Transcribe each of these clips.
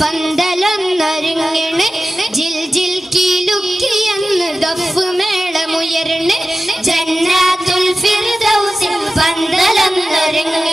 പന്തലൊന്നൊരുങ്ങണ്. ജിൽ ജിൽ കീലുക്കിയെന്ന് ദഫ് മേളമുയരണ് ജന്നാത്തുൽ ഫിർദൗസിൽ പന്തലൊന്നൊരുങ്ങണ്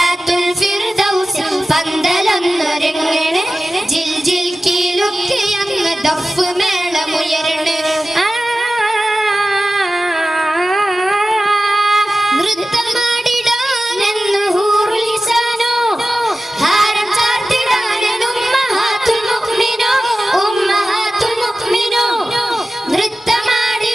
ജന്നത്തുൽ ഫിർദൗസിൽ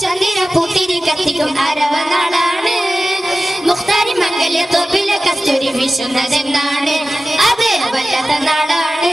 ചന്ദ്ര പൂത്തിരി കത്തിക്കും അരവനാളാണ് മുഖ്താരി മംഗല്യ തോപ്പിലെ കസ്തൂരി വീശുന്നതെന്നാണ്. അത് വല്ലാത്ത നാടാണ്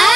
ആ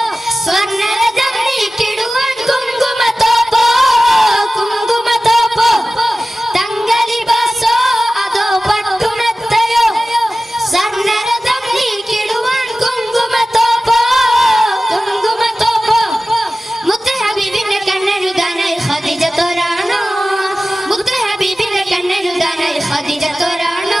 കണ്ണെഴുതാനായി ഖദീജ തോരാണോ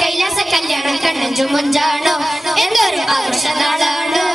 കൈലാസ കല്യാണം കണ്ണഞ്ചു മുഞ്ചാണോ എന്തൊരു ആഘോഷ നാളാണോ?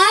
ആ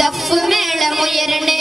ദഫ് ദഫ്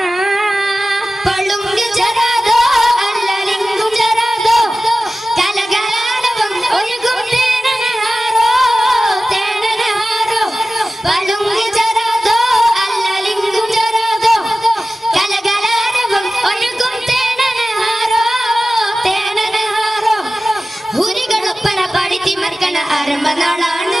ആരംഭ നാളാണ്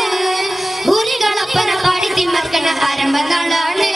ഹുരികളൊപ്പന പാടി തിമ്മക്കണ ആരംഭ നാളാണ്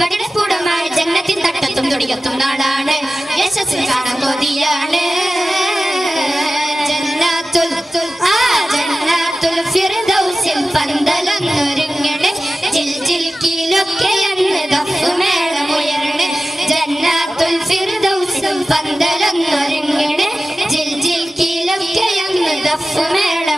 പകിടസ്ഫുടമായ ജന്നത്തിൻ തട്ടത്തും തുടിയത്തും നാളാണ്. യശസ്സിൽ കാണാൻ കൊതിയാണ്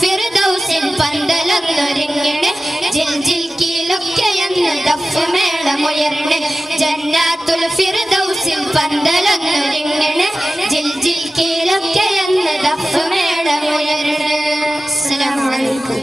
ഫിർദൗസിൽ പന്തലൊന്നൊരുങ്ങണ്. ജിൽ ജിൽ കീലൊക്കെയെന്ന് ദഫ് മേളമുയർണ്. ജന്നാത്തുൽ ഫിർദൗസിൽ പന്തലൊന്നൊരുങ്ങണ്